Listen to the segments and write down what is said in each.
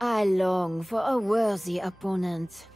I long for a worthy opponent.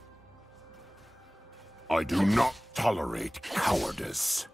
I do not tolerate cowardice.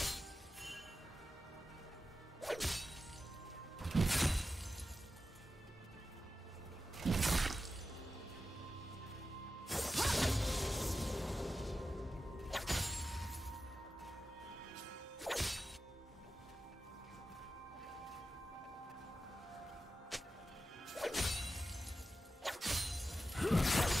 Am an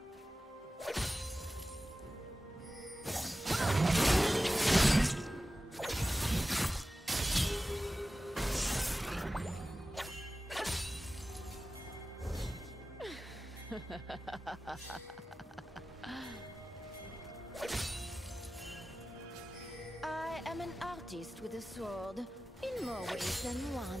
artist with a sword, in more ways than one.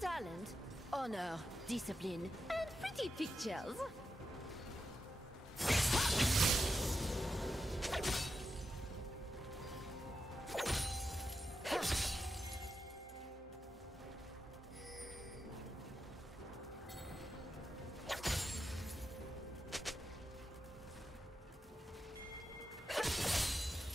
Talent, honor, discipline, and pretty pictures.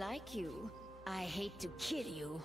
Like you. I hate to kill you.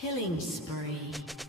Killing spree.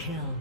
Kill.